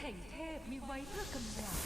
แห่งเทพมีไว้เพื่อกำราบ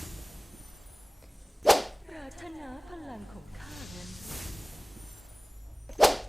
ปรารถนาพลังของข้านั้น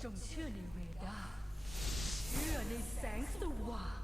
จงเชื่อในเวดาเชื่อในแสงสว่าง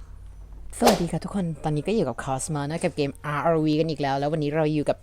สวัสดีค่ะทุกคน ตอนนี้ก็อยู่กับคอสมานะกับเกม RRV กันอีกแล้ว แล้ววันนี้เราอยู่กับ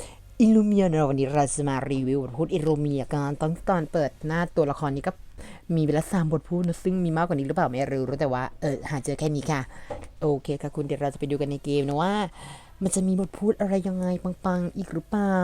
i l l u m i a นะวันนี้เราจะมารีวิวบทพูด i l l u m i a กันตอนตอนเปิดหน้าตัวละครนี้ก็มีเวลาสามบทพูดนะซึ่งมีมากกว่านี้หรือเปล่าไม่รู้รู้แต่ว่าเออหาเจอแค่นี้ค่ะ โอเคค่ะคุณเดี๋ยวเราจะไปดูกันในเกมนะว่า มันจะมีบทพูดอะไรยังไงปังๆ อีกหรือเปล่า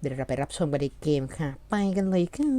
เดี๋ยวเราไปรับชมกันในเกมค่ะ ไปกันเลยค่ะ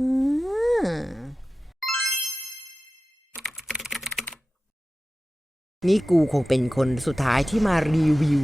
นี่กูคงเป็นคนสุดท้ายที่มารีวิว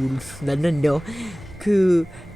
นั้นนั่นเดียวคือ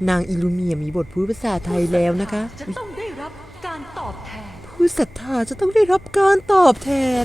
นางอิลูเมียมีบทพูดภาษาไทยแล้วนะคะจะต้องได้รับการตอบแทน ผู้ศรัทธาจะต้องได้รับการตอบแทน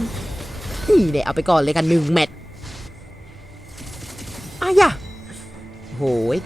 นี่เดี๋ยวเอาไปก่อนเลยกันหนึ่งแมตช์อายะโหย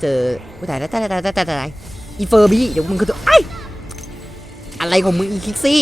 เจอผู้ตายแล้วตายตายตายตายตายอีเฟอร์บี้เดี๋ยวมึงก็ตัวไออะไรของมึงอีคิกซี่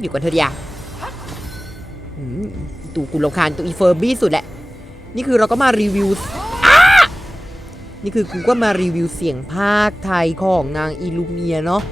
อยู่กันเถอะดิอะอื้อหืออีตูกูรำคาญตัวอีเฟอร์บี้สุดแหละ นี่คือเราก็มารีวิวนี่คือกูก็มารีวิวเสียงภาคไทยของนางอิลูเมียเนาะ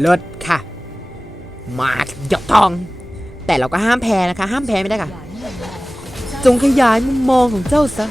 เลิศค่ะ มาหยอกทอง แต่เราก็ห้ามแพ้นะคะ ห้ามแพ้ไม่ได้ค่ะ จ้าจงขยายมุมมองของเจ้าซะ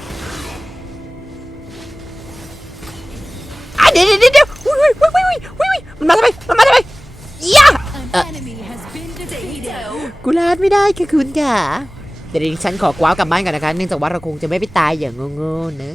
อะเดี๋ยวเดี๋ยวเดี๋ยวอุ้ยอุ้ยอุ้ยอุ้ยอุ้ยมันมาทำไมมันมาทำไมยะ An enemy has been defeated กูลาดไม่ได้ค่ะคุณค่ะเดี๋ยวดิฉันขอกว้าวกลับบ้านก่อนนะคะเนื่องจากว่าเราคงจะไม่ไปตายอย่างโง่ๆนะ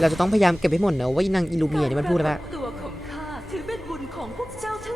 เราจะต้องพยายามเก็บให้หมดนะว่านางอิลูเมียเนี่ยมันพูดอะไรบ้าง ตัวของข้าถือเป็นบุญของพวกเจ้าทั้ง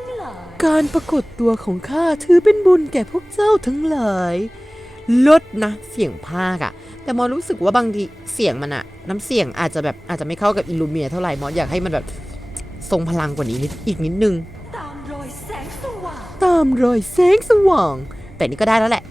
หลาย การปรากฏตัวของข้าถือเป็นบุญแก่พวกเจ้าทั้งหลายลดนะเสียงภาคอะแต่มอรู้สึกว่าบางทีเสียงมันอะน้ำเสียงอาจจะแบบอาจจะไม่เข้ากับอิลูเมียเท่าไหร่มออยากให้มันแบบทรงพลังกว่านี้นิดอีกนิดนึง ตามรอยแสงสว่างตามรอยแสงสว่าง แต่นี่ก็ได้แล้วแหละ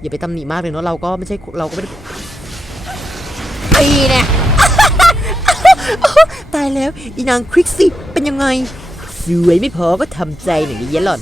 อย่าไปตำหนิมากเลยเนาะเราก็ไม่ใช่เราก็ไม่ได้ตีเนี่ยตายแล้วอีนางคริกซี่เป็นยังไง วยไม่พอก็ทำใจหน่อยดิเยหล่อน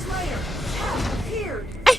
เอ้ย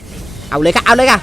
เอาเลยค่ะ เอาเลยค่ะ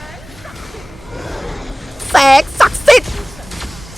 แสงศักดิ์สิทธิ์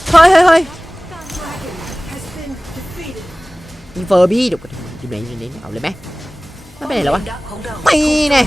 เฮ้ยเฮ้ยเฮ้ยอีเฟอร์บี้เดี๋ยวก่อนอยู่ไหนอยู่ไหนเอาเลยไหมไม่ไปไหนแล้ววะตีเนี่ย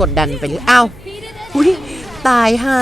กดดันไปเลยอ้าวอุ้ยตายห่า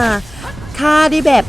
ฆ่าได้แบบ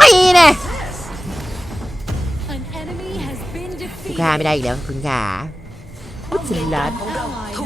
ตีเนี่ been กู defeated ฆ่าไม่ได้อีกแล้วคุณขาว่าจะลาด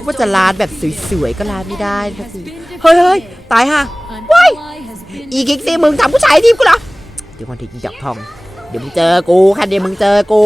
ว่าจะลาดแบบสวยๆก็ลาดไม่ได้สักทีเฮ้ยเฮ้ยตายห่า An Why? ally has been อีกิกซี่มึงทำผู้ชายทีมกูเหรอเดี๋ยวก่อนถึงจับทอง เดี๋ยวมึงเจอกูค่ะเดี๋ยวมึงเจอกู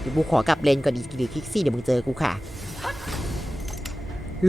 เดี๋ยวกูขอกลับเลนก่อนดีหรือคิกซี่เดี๋ยวมึงเจอกูค่ะ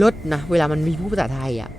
ลดนะเวลามันมีผู้ภาษาไทยอะ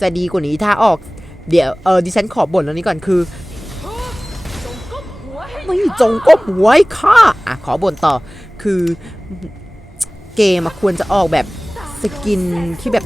จะดีกว่านี้ถ้าออกเดี๋ยวเออดิฉันขอบ่นเรื่องนี้ก่อนคือ ไม่จงก้มหัวให้ข้าอะขอบ่นต่อคือเกมอะควรจะออกแบบสกินที่แบบ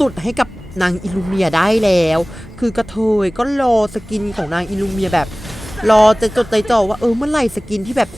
สุดๆ ให้กับนางอิลูเมียได้แล้ว คือกระเทยก็รอสกินของนางอิลูเมียแบบ รอจะจดใจจ่อว่าเออเมื่อไหร่สกินที่แบบ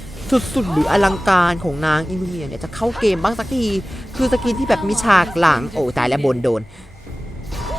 สุดๆ หรืออลังการของนางอิลูเมียเนี่ยจะเข้าเกมบ้างสักทีคือสกินที่แบบมีฉากหลังโอ้ตายแล้วบนโดน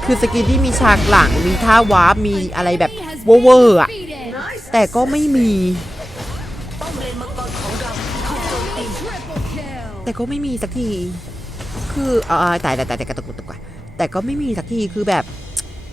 คือสกินที่มีฉากหลังมีท่าวาร์ปมีอะไรแบบเวอร์ๆอะ defeated แต่ก็ไม่มี แต่ก็ไม่มีสักที คืออ่าตายตายตายแต่กระตุกกระตุกแต่ก็ไม่มีสักทีคือแบบ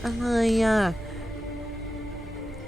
อะไรอะ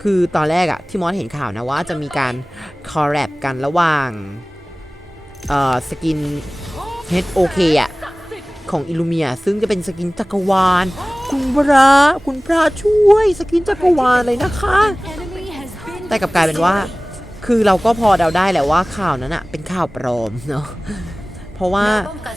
คือตอนแรกอะที่มอสเห็นข่าวนะว่าจะมีการคอร์แรบกันระหว่างเอ่อสกิน HOK อะของอิลูเมีย ซึ่งจะเป็นสกินจักรวาล คุณพระคุณพระช่วยสกินจักรวาลเลยนะคะ แต่กลับกลายเป็นว่า คือเราก็พอเดาได้แหละว่าข่าวนั้นอะเป็นข่าวปลอมเนาะเพราะว่า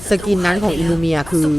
สกินนั้นของอิลูเมียคือ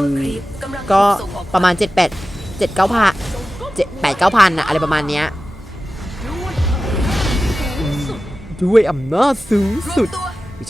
ก็ประมาณ 7 8 7 9พัน7 8 9พันอะอะไรประมาณเนี้ยด้วยอำนาจสูงสุด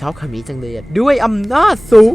ชอบคำนี้จังเลยอะด้วยอำนาจสูง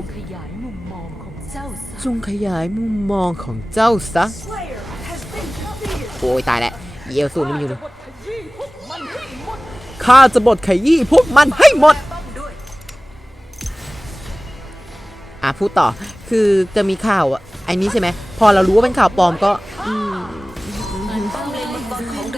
จงขยายมุมมองของเจ้าซะ โอ้ยตายแล้วเอลซูนี่มันอยู่เลย ข้าจะบดขยี้พวกมันให้หมด อะพูดต่อ คือจะมีข่าวอะไอ้นี้ใช่ไหม พอเรารู้ว่าเป็นข่าวปลอมก็อ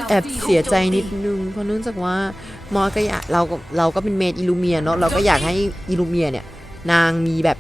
แอบเสียใจนิดนึง เพราะเนื่องจากว่ามอสก็อยากเราก็เราก็เป็นเมดอิลูเมียเนาะเราก็อยากให้อิลูเมียเนี่ย นางมีแบบ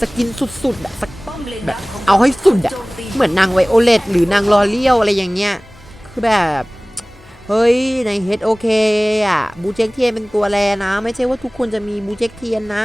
สกินสุดๆอะสักแบบเอาให้สุดอะเหมือนนางไวโอเลตหรือนางลอเลียวอะไรอย่างเงี้ยคือแบบ เฮ้ย ในเฮดโอเคอะบูเจกเทียนเป็นตัวแรนะ ไม่ใช่ว่าทุกคนจะมีบูเจกเทียนนะ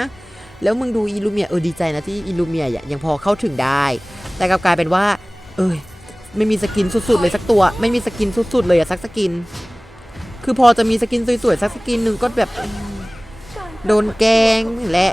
แล้วมึงดูอิลูเมียเออดีใจนะที่อิลูเมียยังพอเข้าถึงได้ แต่กลับกลายเป็นว่า เอ้ยไม่มีสกินสุดๆเลยสักตัว ไม่มีสกินสุดๆเลยอะสักสกิน คือพอจะมีสกินสวยๆสักสกินหนึ่งก็แบบโดนแกงและ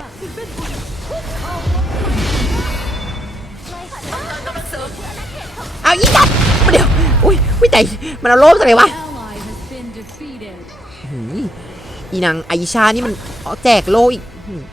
เอาอีกจับเดี๋ยว อุ้ยอุ้ยใจมันเอาโลมใส่วะ อีนางไอชานี่มันแจกโลอีก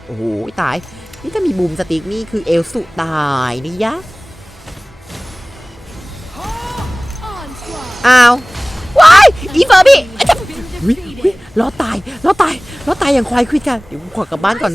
โอ้โหตาย นี่ถ้ามีบูมสติ๊กนี่คือเอลสุตายนี่ยะ อ้าวว้ายอีเฟอร์บี้วิวิล้อตายล้อตายล้อตายอย่างควายควิดกันเดี๋ยวขอกลับบ้านก่อน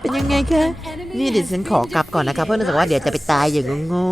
เป็นยังไงคะ นี่เดี๋ยวฉันขอกลับก่อนนะคะ เพราะเนื่องจากว่าเดี๋ยวจะไปตายอย่างโง่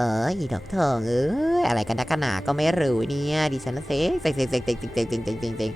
เอออีดอกทองเอ้ยอะไรกันนักกันหนาก็ไม่รู้เนี่ยดิฉันนะเซ็งเซ็งเซ็งเซ็งเซ็งเซ็งเซ็งเซ็งเซ็งเซ็ง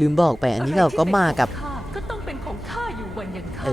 ลืมบอกไปอันนี้เราก็มากับก็ต้องเป็นของข้าอยู่วันยังค่ำอ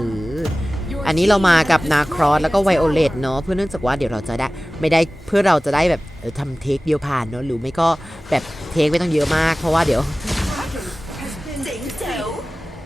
Your อันนี้เรามากับนาครอสแล้วก็ไวโอเลตเนาะเพื่อเนื่องจากว่าเดี๋ยวเราจะได้ไม่ได้เพื่อเราจะได้แบบทำเทคเดียวผ่านเนาะหรือไม่ก็แบบเทคไม่ต้องเยอะมาก เพราะว่าเดี๋ยว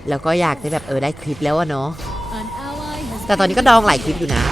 แจ๋วก็อยากจะแบบเออได้คลิปแล้วอะเนาะแต่ตอนนี้ก็ดองหลายคลิปอยู่นะ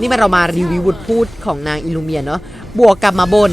นี่มันเรามารีวิวบท a tower. พูดของนางอิลูเมียเนาะบวกกับมาบน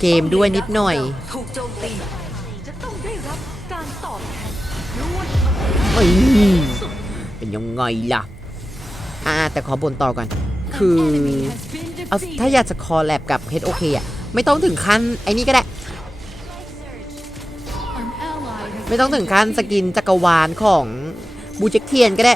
เกมด้วยนิดหน่อยถูกโจมตีจะต้องได้รับการตอบแทนด้วยเอ้ยเป็นยังไงล่ะอ่าแต่ขอบ่นต่อก่อน คือ An enemy has been เอา defeated. ถ้าอยากจะคอลแลบกับ HOK อะไม่ต้องถึงขั้นไอ้นี่ก็ได้ An ally has ไม่ต้อง been ถึงขั้นส defeated. กินจักรวาลของบูเจกเทียนก็ได้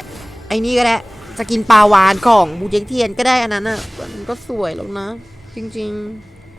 ไอ้นี่ก็ได้ สกินปลาวานของบูเจกเทียนก็ได้อันนั้นอะมันก็สวยแล้วนะ จริง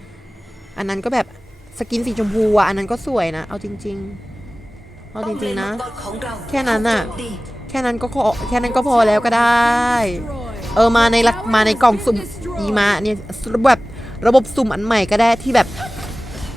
ๆ อันนั้นก็แบบสกินสีชมพูอะอันนั้นก็สวยนะเอาจริง ๆ เอาจริงๆนะป้อมเลมังกรของเราแค่นั้นน่ะ แค่นั้นก็พอแค่นั้นก็พอแล้วก็ได้ เออมาในลักมาในกล่องสุ่มอีมาเนี่ยแบบระบบสุ่มอันใหม่ก็ได้ที่แบบ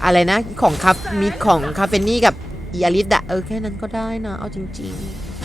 อะไรนะของคามีของคาเฟนี่กับอีอาริสอะเออแค่นั้นก็ได้นะเอาจริง ๆ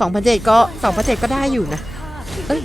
สองพันเจ็ดก็สองพันเจ็ดก็ได้อยู่นะ เอ้ย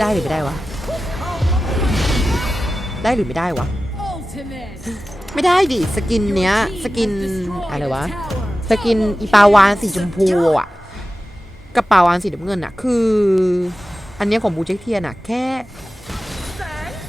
ได้หรือไม่ได้วะ ได้หรือไม่ได้วะ ไม่ได้ดิ สกินเนี้ย สกินอะไรวะ สกินอีปาวานสีชมพูอะกับปาวานสีน้ำเงินอะ คือ อันเนี้ยของบูเจกเทียนอะ แค่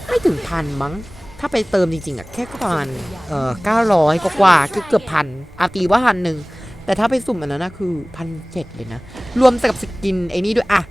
ไม่ถึงพันมั้ง ถ้าไปเติมจริงๆอะ แค่ประมาณเอ่อเก้าร้อยกว่าเกือบเกือบพันอาตีว่าพันหนึ่ง แต่ถ้าไปสุ่มอันนั้นนะคือพันเจ็ดเลยนะ รวมกับสกินไอ้นี่ด้วยอะ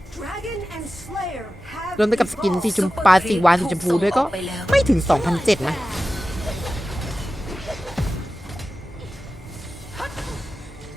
รวมไปกับสกินสีชมพูปลาสีวานสีชมพูด้วยก็ถูส่งออไปแล้วไม่ถึง 2,007นะ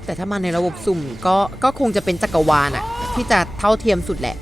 แต่ถ้ามาในระบบสุ่มก็ก็คงจะเป็นจักรวาลอะที่จะเท่าเทียมสุดแหละ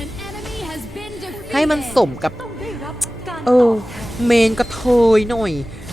An enemy has been defeated. ให้มันสมกับต้องได้รับการเอตออบแทนเมนกระเทยหน่อย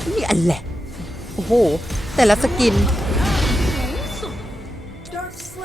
นี่อันแหละ โอ้โห แต่ละสกิน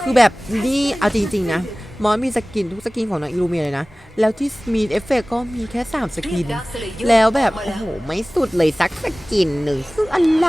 คือแบบนี่เอาจริง ๆ นะ มอนมีสกินทุกสกินของนางอิลูเมียเลยนะ แล้วที่มีเอฟเฟกต์ก็มีแค่ 3 สกิน แล้วแบบ โอ้โห ไม่สุดเลยสักสกินหนึ่งคืออะไร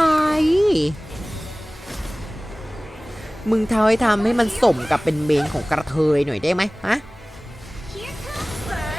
มึงเท้าให้ทำให้มันสมกับเป็นเมนของกระเทยหน่อยได้ไหมฮะ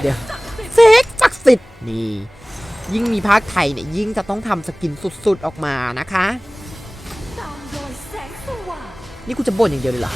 เดี๋ยวเซ็กจักดิ์สิทธิ์นี่ ยิ่งมีภาคไทยเนี่ย ยิ่งจะต้องทำสกินสุด ๆ ออกมานะคะ นี่กูจะบ่นอย่างเดียวเลยเหรอ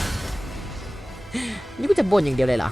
นี่กูจะบ่นอย่างเดียวเลยเหรอ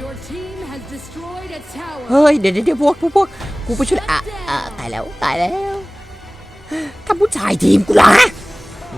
Your team has destroyed a tower. เฮ้ยเดี๋ยวเดี๋ยวเดี๋ยวพวกพวกพวกกูไปช่วยอะอะตายแล้วตายแล้วถ้าผู้ชายทีมกูล่ะ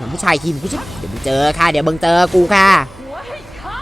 ถ้าผู้ชายทีมกูจะเดี๋ยวมึงเจอค่ะเดี๋ยวมึงเจอกูค่ะหัวให้ข้า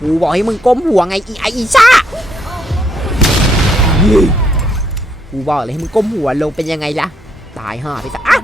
กูบอกให้มึงก้มหัวไงอีไออีชากูบอกเลยให้มึงก้มหัวลงเป็นยังไงล่ะตายห่าไปซะอะ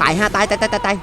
ตายฮะตายตายตายตายตาย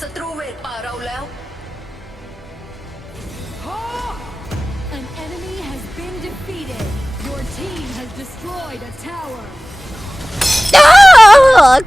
ศัตรูเวทป่าเราแล้ว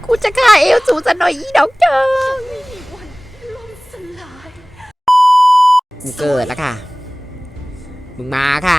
กูจะฆ่าเอลซูซะหน่อยอีดอกจังมสลกูเกิดแล้วค่ะ มึงมาค่ะ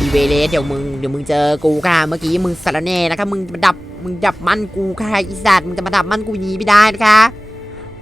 อีเวเลสเดี๋ยวมึงเดี๋ยวมึงเจอกูค่ะเมื่อกี้มึงสารแน่นะคะมึงมาดับมึงดับมันกูค่ะอีสัตว์มึงจะมาดับมันกูนี้ไม่ได้นะคะ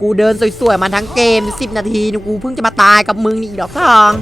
กูเดินสวยๆมาทั้งเกม 10 นาทีกูเพิ่งจะมาตายกับมึงนี่ดอกทอง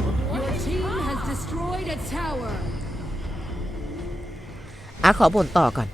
อะขอบ่นต่อก่อน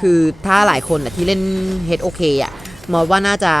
คือถ้าหลายคนนะที่เล่น HOK อะมองว่าน่าจะ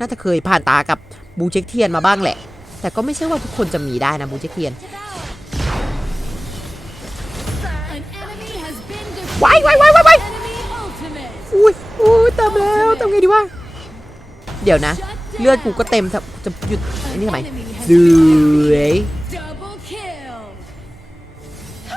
น่าจะเคยผ่านตากับบูเช็คเทียนมาบ้างแหละ แต่ก็ไม่ใช่ว่าทุกคนจะมีได้นะบูเช็คเทียน been ไว้ไว้ไว้ไว้ไว้ defeated. Enemy ultimate. อุ้ยอุ้ยเต็มแล้วทำไงดีวะ เดี๋ยวนะ เลือดกูก็เต็มจะจะหยุดไอ้นี่ทำไม Enemy has เดือย double kill.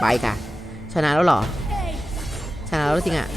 ไปค่ะ ชนะแล้วเหรอ Eight. ชนะแล้วจริงอะ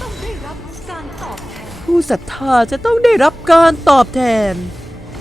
ต้องได้รับการตอบแทนผู้ศรัทธาจะต้องได้รับการตอบแทน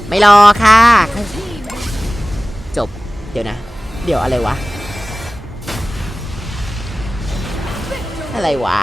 ไม่รอค่ะ Team จบ เดี๋ยวนะ เดี๋ยวอะไรวะ อะไรวะ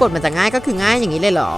กดมันจะง่ายก็คือง่ายอย่างนี้เลยเหรอ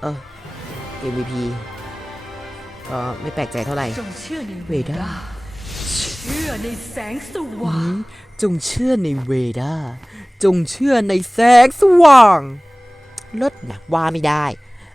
เออ MVP ก็ไม่แปลกใจเท่าไหร่จงเชื่อในเวด้าเชื่อในแสงสว่าง จงเชื่อในเวดาจงเชื่อในแสงสว่างลดนะว่าไม่ได้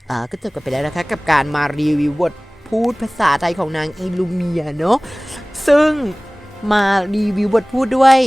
อ่าก็จบกันไปแล้วนะคะกับการมารีวิวบทพูดภาษาไทยของนางอิลูเมียเนาะซึ่ง มารีวิวบทพูดด้วย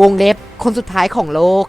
วงเล็บคนสุดท้ายของโลก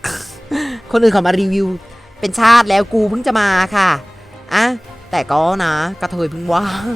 คนอื่นเขามารีวิว เป็นชาติแล้วกูเพิ่งจะมาค่ะอะแต่ก็นะกระเทยเพิ่งว่าง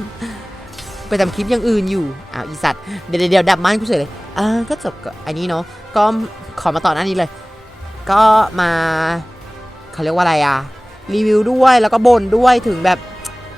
ไปทำคลิปอย่างอื่นอยู่อ้าวอีสัตว์เดี๋ยวเดี๋ยวดับมันกูเฉยเลยอ่าก็จบกับอันนี้เนาะก็ขอมาต่อหน้านี้เลย ก็มาเขาเรียกว่าอะไรอะรีวิวด้วยแล้วก็บ่นด้วยถึงแบบ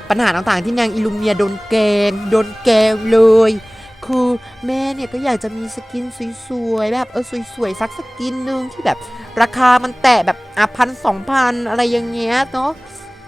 ปัญหาต่างๆที่นางอิลูเมียโดนแกงโดนแกงเลย คือแม่เนี่ยก็อยากจะมีสกินสวยๆแบบเออสวยๆสักสกินหนึ่งที่แบบราคามันแตะแบบอะพันสองพันอะไรอย่างเงี้ยเนาะ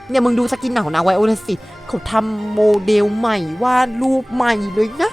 เนี่ยมึงดูสกินหนังของนางไวโอเลสิเขาทำโมเดลใหม่วาดรูปใหม่เลยนะ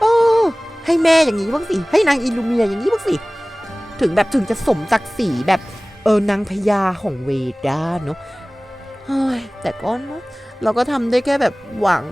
เออให้แม่อย่างนี้บ้างสิให้นางอิลูเมียอย่างนี้บ้างสิถึงแบบถึงจะสมศักดิ์ศรีแบบเออนางพญาของเวด้าเนาะ แต่ก็เนะเราก็ทำได้แค่แบบหวัง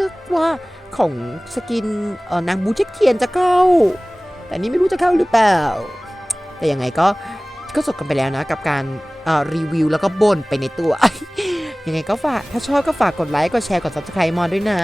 ลึกๆว่าของสกินนางบูเช็คเทียนจะเข้า แต่นี่ไม่รู้จะเข้าหรือเปล่า แต่ยังไงก็ก็จบกันไปแล้วนะกับการรีวิวแล้วก็บ่นไปในตัว ยังไงก็ฝากถ้าชอบก็ฝากกดไลค์กดแชร์กด subscribe มอนด้วยนะ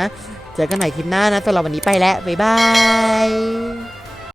เจอกันใหม่คลิปหน้านะสำหรับวันนี้ไปแล้ว บ๊ายบาย